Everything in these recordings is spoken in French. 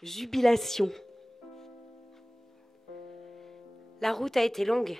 Jubilation. La route a été longue.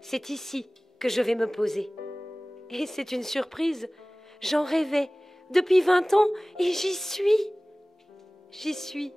C'est ici que je vais me poser. Et c'est une surprise. J'en rêvais depuis vingt ans et j'y suis. J'y suis.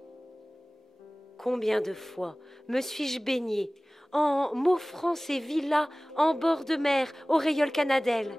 Combien de fois me suis-je baignée en m'offrant ces villas en bord de mer au rayol canadelle,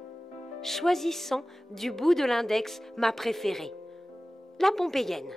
choisissant du bout de l'index ma préférée, la Pompéienne.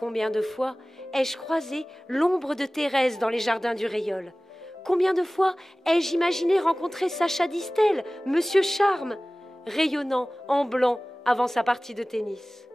Combien de fois ai-je croisé l'ombre de Thérèse dans les jardins du Rayol Combien de fois ai-je imaginé rencontrer Sacha Distel, Monsieur Charme, rayonnant en blanc avant sa partie de tennis?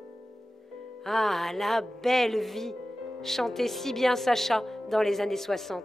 Ah, la belle vie chantait si bien Sacha dans les années 60.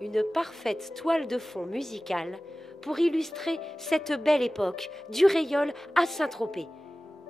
Une parfaite toile de fond musicale pour illustrer cette belle époque du Rayol à Saint-Tropez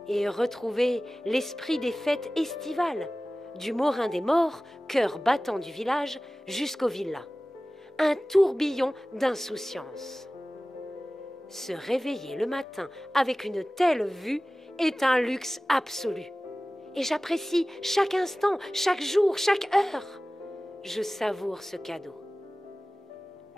et retrouver l'esprit des fêtes estivales, du Morin des Morts, cœur battant du village, jusqu'aux villas. Un tourbillon d'insouciance. Se réveiller le matin avec une telle vue est un luxe absolu. Et j'apprécie chaque instant, chaque jour, chaque heure. Je savoure ce cadeau.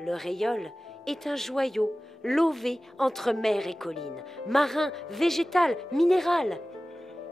Le rayol est un joyau lové entre mer et colline, marin, végétal, minéral.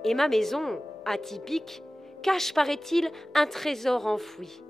Et ma maison, atypique, cache, paraît-il, un trésor enfoui.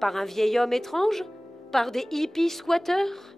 Par un vieil homme étrange Par des hippies squatteurs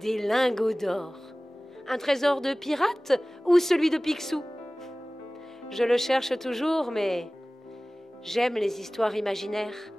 Des lingots d'or Un trésor de pirate ou celui de Picsou? Je le cherche toujours, mais j'aime les histoires imaginaires.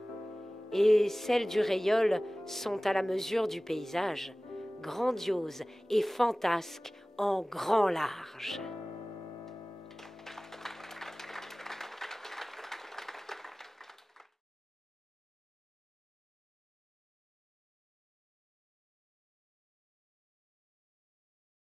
Et celles du Rayol sont à la mesure du paysage grandiose et fantasque en grand large.